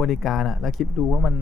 บริการอะแล้วคิดดูว่ามัน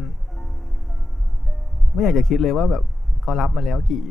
ไม่อยากจะคิดเลยว่าแบบเขารับมาแล้วกี่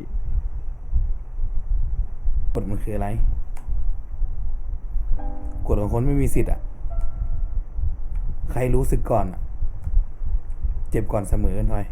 กฎมันคืออะไร กฎของคนไม่มีสิทธิ์อะ ใครรู้สึกก่อนอะเจ็บก่อนเสมอกันทอย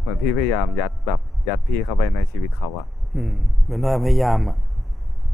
เหมือนพี่พยายามยัดแบบยัดพี่เข้าไปในชีวิตเขาอะอืมเหมือนทอยพยายามอะ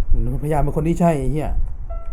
เหมือนพยายามเป็นคนที่ใช่ไอ้เฮีย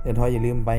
แต่ทอยอย่าลืมไป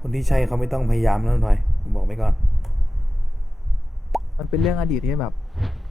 คนที่ใช่เขาไม่ต้องพยายามแล้วทอยผมบอกไว้ก่อน มันเป็นเรื่องอดีตที่แบบ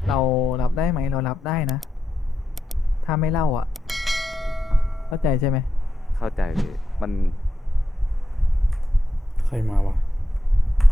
เรารับได้ไหมเรารับได้นะ ถ้าไม่เล่าอะเข้าใจใช่ไหมเข้าใจพี่มันใครมาวะ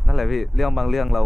นั่นแหละพี่เรื่องบางเรื่องเรา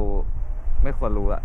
ไม่ควรรู้อะ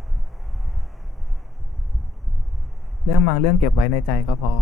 เรื่องบางเรื่องเก็บไว้ในใจก็พอ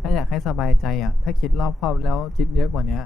ถ้าอยากให้สบายใจอะถ้าคิดรอบคอบแล้วคิดเยอะกว่าเนี้ย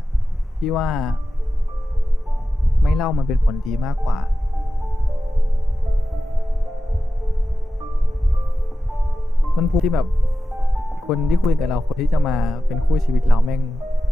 พี่ว่า ไม่เล่ามันเป็นผลดีมากกว่า มันพูดที่แบบ คนที่คุยกับเราคนที่จะมาเป็นคู่ชีวิตเราแม่ง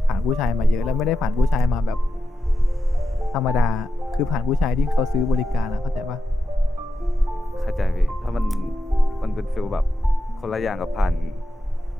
ผ่านผู้ชายมาเยอะ แล้วไม่ได้ผ่านผู้ชายมาแบบ ธรรมดาคือผ่านผู้ชายที่เขาซื้อบริการนะเข้าใจปะเข้าใจพี่ถ้ามันมันเป็นฟิลแบบคนละอย่างกับผ่าน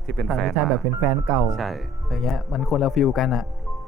ที่เป็นผ่านแฟนผู้ชายแบบมาเป็นแฟนเก่าใช่อย่างเงี้ย มันคนละฟิลกันอะ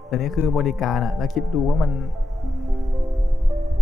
แต่นี่คือบริการอะแล้วคิดดูว่ามัน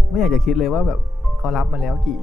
ไม่อยากจะคิดเลยว่าแบบเขารับมาแล้วกี่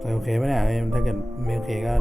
ทอยโอเคไหมเนี่ยถ้าเกิดไม่โอเคก็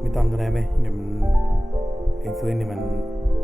ไม่ต้องก็ได้ไหมเดี๋ยวมันไอ้ฟื้นเนี่ยมัน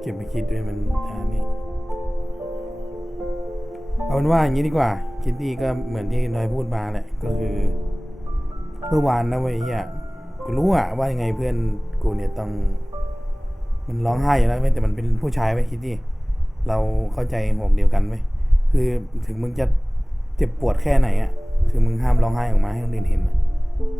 เก็บไปคิดด้วยมันอ่านี่เอาเป็นว่าอย่างนี้ดีกว่า คิดดีก็เหมือนที่นอยพูดมาแหละก็คือเมื่อวานนะเว้ยเฮียกูรู้อะว่ายังไงเพื่อนกูเนี่ยต้อง มันร้องไห้อยู่แล้วแต่มันเป็นผู้ชายไว้ยคิดดิ เราเข้าใจหมเดียวกันไว้ยคือถึงมึงจะเจ็บปวดแค่ไหนอะคือมึงห้ามร้องไห้ออกมาให้คนอื่นเห็นอะ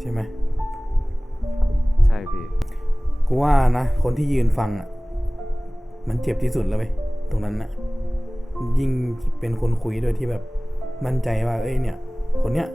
ใช่ไหมใช่พี่กูว่านะคนที่ยืนฟังอะมันเจ็บที่สุดแล้วเว้ยตรงนั้นนะยิ่งเป็นคนคุยด้วยที่แบบมั่นใจว่า เอ้ยเนี่ย คนเนี้ย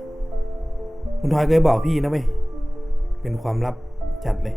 คุณทอยเคยบอกพี่นะเว้ยเป็นความลับจัดเลย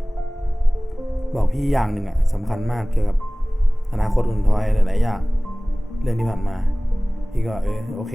บอกพี่อย่างหนึ่งอะสำคัญมากเกี่ยวกับ อนาคตคุณทอยหลายๆอย่างเรื่องที่ผ่านมาพี่ก็เออโอเค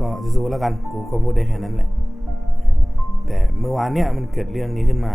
ก็สู้ๆแล้วกันกูก็พูดได้แค่นั้นแหละ แต่เมื่อวานเนี่ยมันเกิดเรื่องนี้ขึ้นมา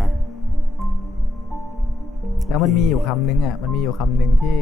แล้วมันมีอยู่คำนึงอะ มันมีอยู่คำนึงที่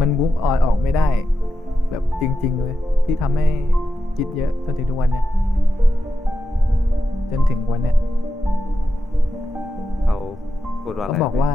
มันบุ๊กออนออกไม่ได้ แบบจริง ๆ เลย ที่ทำให้คิดเยอะจนถึงทุกวันเนี้ยจนถึงวันเนี้ยเขาพูดว่าอะไรเขาบอกว่า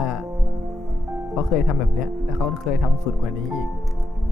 เขาเคยทำแบบเนี้ย แต่เขาเคยทำสุดกว่านี้อีก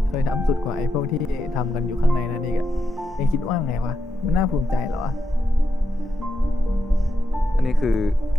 เคยทำสุดกว่าไอ้พวกที่ทำกันอยู่ข้างในนั้นอีกอะยังคิดว่าไงวะ มันน่าภูมิใจเหรอวะ อันนี้คือ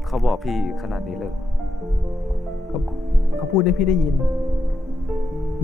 เขาบอกพี่ขนาดนี้เลยเหรอเขาเขาพูดให้พี่ได้ยิน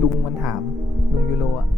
ลุงมันถามลุงยูโรอะ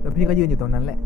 แล้วพี่ก็ยืนอยู่ตรงนั้นแหละ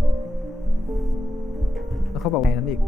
แล้วเขาบอกไงนั้นอีก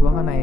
ไอ้พวกข้างใน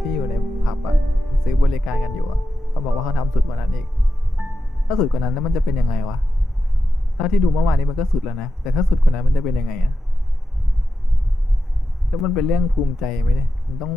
ที่อยู่ในผับอะซื้อบริการกันอยู่อะเขาบอกว่าเขาทำสุดกว่านั้นอีก ถ้าสุดกว่านั้นแล้วมันจะเป็นยังไงวะถ้าที่ดูเมื่อวานนี้มันก็สุดแล้วนะแต่ถ้าสุดกว่านั้นมันจะเป็นยังไงอะแล้วมันเป็นเรื่องภูมิใจไหมเนี่ยมันต้อง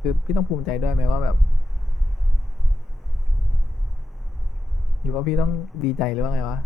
คือพี่ต้องภูมิใจด้วยไหมว่าแบบหรือว่าพี่ต้องดีใจหรือว่าไงวะ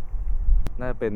น่าจะเป็น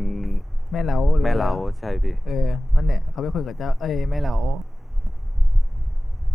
แม่เล้าหรือแม่ว่าเราใช่พี่ เออนั่นแหละเขาไปคุยกับเจ้าเอ้ยแม่เล้า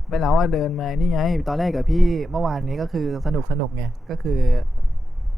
แม่เล้าอะเดินมานี่ไง ตอนแรกกับพี่เมื่อวานนี้ก็คือสนุกสนุกไงก็คือ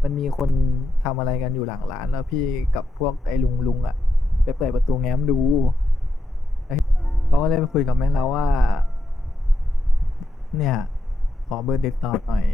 มันมีคนทำอะไรกันอยู่หลังร้าน แล้วพี่กับพวกไอ้ลุงลุงอะไปเปิดประตูแง้มดูเอ้ยเขาก็เลยไปคุยกับแม่เล้าว่า เนี่ย ขอเบอร์ติดต่อหน่อย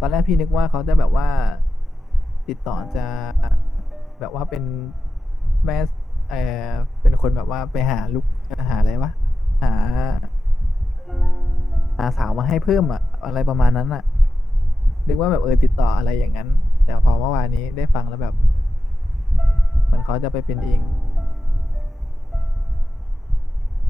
ตอนแรกพี่นึกว่าเขาจะแบบว่า ติดต่อจะแบบว่าเป็นแม่เออเป็นคนแบบว่าไปหาลูกหาอะไรวะหาาสาวมาให้เพิ่มอะอะไรประมาณนั้นอะนึกว่าแบบเออติดต่ออะไรอย่างนั้น แต่พอเมื่อวานนี้ได้ฟังแล้วแบบเหมันเขาจะไปเป็นเอง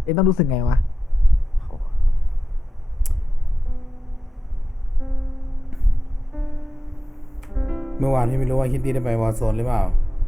เอ็งต้องรู้สึกไงวะเมื่อวานพี่ไม่รู้ว่าคิดดีได้ไปวอร์โซนหรือเปล่า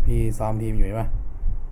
พี่ซ้อมทีมอยู่ใช่ปะ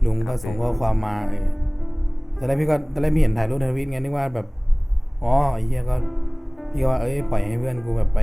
ลุงก็ส่งข้อความมาเออตอนแรกพี่ก็ตอนแรกพี่เห็นถ่ายรูปในทวิตไงนึกว่าแบบ อ๋อไอ้เหี้ยก็พี่ก็ว่าเอ้ยปล่อยให้เพื่อนกูแบบไป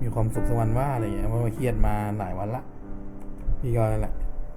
มีความสุขสักวันว่าอะไรเงี้ยเพราะว่าเครียดมาหลายวันละพี่ก็นั่นแหละ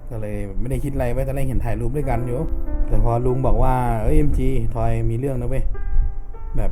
ก็เลยไม่ได้คิดอะไรไว้ตอนแรกเห็นถ่ายรูปด้วยกันอยู่แต่พอลุงบอกว่าเอ้ยเอ็มจีทอยมีเรื่องนะเว้ยแบบ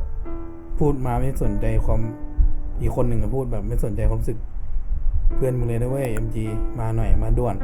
พูดมาไม่สนใจความอีกคนหนึ่งพูดแบบไม่สนใจความรู้สึก เพื่อนมึงเลยนะเว้ยเอ็มจีมาหน่อยมาด่วน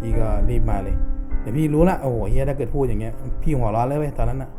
พี่ก็รีบมาเลยแต่พี่รู้ละโอ้โหเฮียถ้าเกิดพูดอย่างเงี้ย พี่หัวร้อนเลยเว้ยตอนนั้นอะ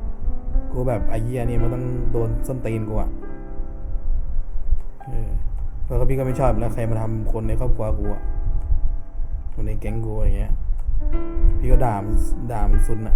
กูแบบไอ้เฮียนี่มันต้องโดนส้นตีนกูอะแล้วก็พี่ก็ไม่ชอบแล้วใครมาทำคนในครอบครัวกูอะคนในแก๊งกูอะไรเงี้ย พี่ก็ด่ามันด่ามันสุดอะ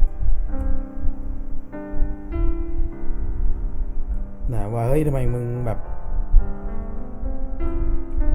ด่าว่าเฮ้ยทำไมมึงแบบ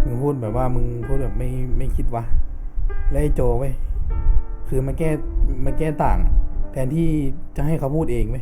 มึงพูดแบบว่ามึงพูดแบบไม่ไม่คิดวะแล้วไอ้โจเว้ยคือมาแก้มาแก้ต่าง แทนที่จะให้เขาพูดเองไหม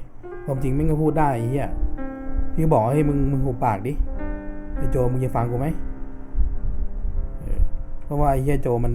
ความจริงไม่งก็พูดได้เหี้ยพี่ก็บอกว่าเฮ้มึงมึงหุบปากดิไอ้โจมึงจะฟังกูไหมเพราะว่าไอ้เหี้ยโจมัน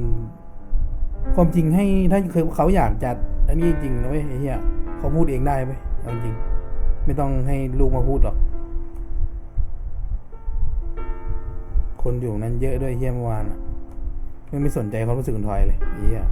ความจริงให้ถ้าคือเขาอยากจัดอันนี้จริงนะเว้ยไอ้เหี้ยเขาพูดเองได้ไหมจริง ไม่ต้องให้ลูกมาพูดหรอก คนอยู่นั้นเยอะด้วยเฮียเมื่อวานอะไม่ไม่สนใจความรู้สึกของทอยเลยไอ้เฮีย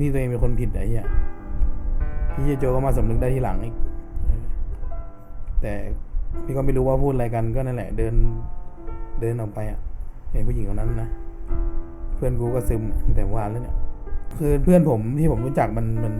นี่ตัวเองเป็นคนผิดไอ้เฮีย พี่เฮียโจก็มาสำนึกได้ทีหลังอีกแต่พี่ก็ไม่รู้ว่าพูดอะไรกันก็นั่นแหละ เดินเดินออกไปอะเห็นผู้หญิงคนนั้นนะเพื่อนกูก็ซึมแต่เมื่อวานแล้วเนี่ย คือเพื่อนผมที่ผมรู้จักมันมัน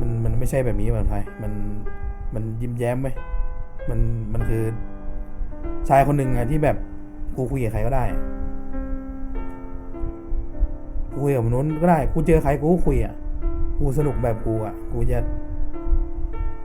มันมันไม่ใช่แบบนี้แบบไทยมันมันยิ้มแย้มไหมมันมันคือ ชายคนหนึ่งอะที่แบบกูคุยกับใครก็ได้กูคุยกับมนุษย์ก็ได้ กูเจอใครกูก็คุยอะ กูสนุกแบบกูอะ กูจะ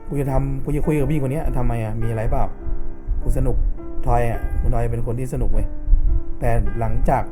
กูจะทำกูจะคุยกับพี่คนเนี้ยทำไมอะ มีอะไรเปล่า กูสนุกทอยอะคุณทอยเป็นคนที่สนุกเว้ย แต่หลังจาก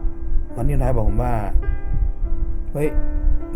วันนี้ทอยบอกผมว่า เฮ้ย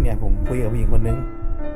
เนี่ยผมคุยกับผู้หญิงคนนึง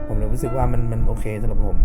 ผมเลยรู้สึกว่ามันมันโอเคสำหรับผม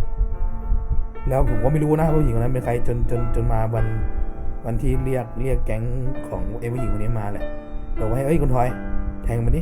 แล้วผมก็ไม่รู้นะว่าผู้หญิงคนนั้นเป็นใครจนจนจนมาวันวันที่เรียกเรียกแก๊งของเอผู้หญิงคนนี้มาแหละบอกว่าให้เอ้ยคุณทอย แทงมันดิ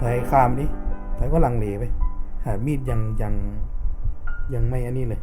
ทอยฆ่ามันดิ ทอยก็ลังเลไปหามีดยังยังยังไม่อันนี้เลย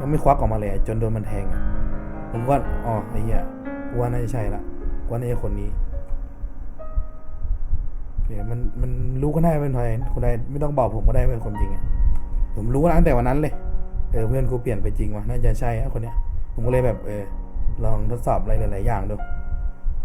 ยังไม่ควักออกมาเลย จนโดนมันแทงอะผมก็อ๋อไอ้เหี้ยกว่าน่าจะใช่ละกว่าน่าจะคนนี้เดี๋ยวมันมันรู้ก็ได้เป็นทอยคนใดไม่ต้องบอกผมก็ได้เป็นคนจริงอะผมรู้ตั้งแต่วันนั้นเลยเออเพื่อนกูเปลี่ยนไปจริงว่ะน่าจะใช่อะคนเนี้ยผมก็เลยแบบเออลองทดสอบอะไรหลาย ๆ อย่างดู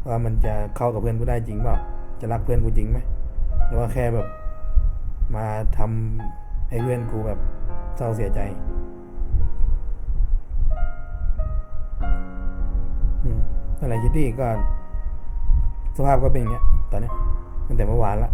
ว่ามันจะเข้ากับเพื่อนกูได้จริงเปล่าจะรักเพื่อนกูจริงไหมหรือว่าแค่แบบ มาทำให้เพื่อนกูแบบเศร้าเสียใจอืมอะไรคิดดีก็ สภาพก็เป็นอย่างเงี้ย ตอนเนี้ยตั้งแต่เมื่อวานละ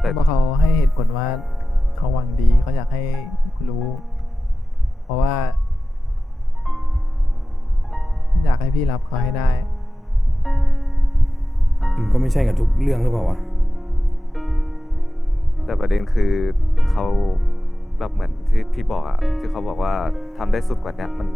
แต่เพราะเขาให้เหตุผลว่าเขาหวังดีเขาอยากให้รู้ เพราะว่า อยากให้พี่รับเขาให้ได้มันก็ไม่ใช่กับทุกเรื่องหรือเปล่าวะ แต่ประเด็นคือเขาแบบเหมือนที่พี่บอกอะที่เขาบอกว่าทำได้สุดกว่าเนี้ยมัน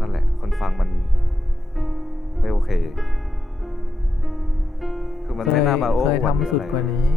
นั่นแหละ คนฟังมัน ไม่โอเค คือมันเคไม่ยน่ามาโอ้เคยอวดหรือทำสุดอะไร กว่านี้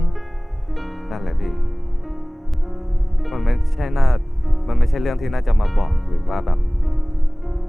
นั่นแหละพี่ มันไม่ใช่น่า มันไม่ใช่เรื่องที่น่าจะมาบอกหรือว่าแบบ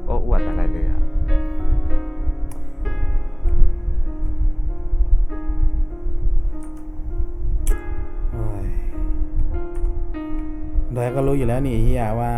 โอ้อวดอะไรเลยอะ ก็รู้อยู่แล้วนี่เฮียว่า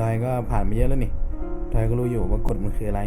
ดอยก็ผ่านมาเยอะแล้วนี่ดอยก็รู้อยู่ว่ากฎมันคืออะไร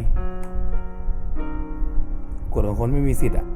กฎของคนไม่มีสิทธิ์อะ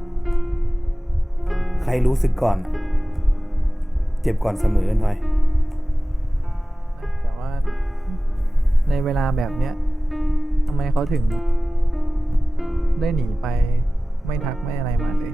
ใครรู้สึกก่อนอะเจ็บก่อนเสมอทอย แต่ว่า ในเวลาแบบเนี้ยทำไมเขาถึง ได้หนีไปไม่ทักไม่อะไรมาเลย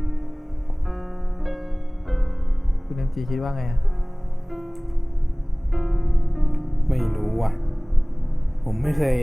คุณเอ็มจีคิดว่าไงอะ ผมไม่เคย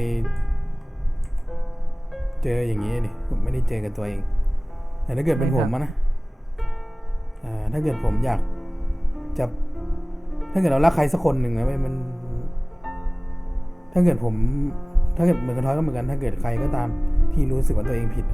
เจออย่างนี้นี่ผมไม่ได้เจอกับตัวเอง แต่ถ้าเกิดเป็นผมอะนะถ้าเกิดผมอยากจะ ถ้าเกิดเรารักใครสักคนหนึ่งนะมัน ถ้าเกิดผม ถ้าเกิดเหมือนกันท้อยก็เหมือนกัน ถ้าเกิดใครก็ตามที่รู้สึกว่าตัวเองผิด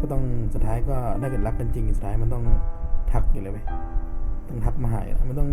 ก็ต้องสุดท้ายก็ถ้าเกิดรักกันจริงสุดท้ายมันต้องทักอยู่เลยเว้ยต้องทักมาหายไม่ต้อง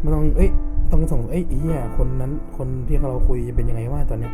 ไม่ต้อง เอ้ย ต้องส่งเอ้ยไอ้เหี้ยคนนั้น คนที่เราคุยเป็นยังไงว่าตอนเนี้ย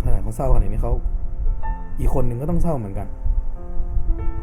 ขนาดเขาเศร้าขนาดนี้เขาอีกคนหนึ่งก็ต้องเศร้าเหมือนกัน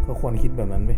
ก็ควรคิดแบบนั้นไป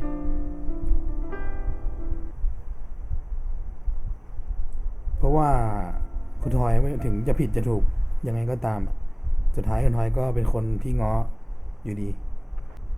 เพราะว่าคุณทอยไม่ถึงจะผิดจะถูกยังไงก็ตามอะสุดท้ายคุณทอยก็เป็นคนที่ง้ออยู่ดี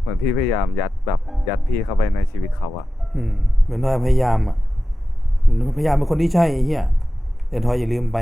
เหมือนพี่พยายามยัดแบบยัดพี่เข้าไปในชีวิตเขาอะอืมเหมือนทอยพยายามอะเหมือนพยายามเป็นคนที่ใช่ไอ้ เหี้ยแต่ทอยอย่าลืมไป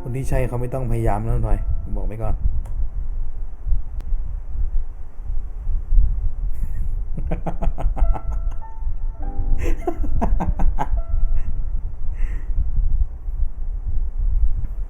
คนที่ใช่เขาไม่ต้องพยายามแล้วทอยบอกไปก่อน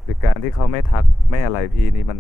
หรือการที่เขาไม่ทักไม่อะไรพี่นี่มัน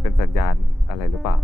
เป็นสัญญาณอะไรหรือเปล่า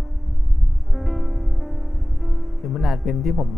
หรือมันอาจเป็นที่ผม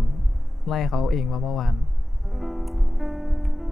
ไล่เขาเองมาเมื่อวาน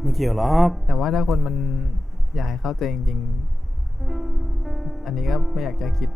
ไม่เกี่ยวหรอกแต่ว่าถ้าคนมันอยากให้เข้าใจจริงๆ อันนี้ก็ไม่อยากจะคิด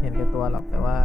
เห็นแก่ตัวหรอกแต่ว่า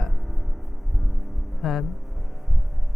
ถ้า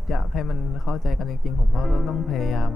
อยากให้มันเข้าใจกันจริง ๆ ผมก็ต้องพยายาม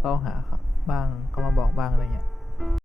เข้าหาเขาบ้างเขามาบอกบ้างอะไรเงี้ย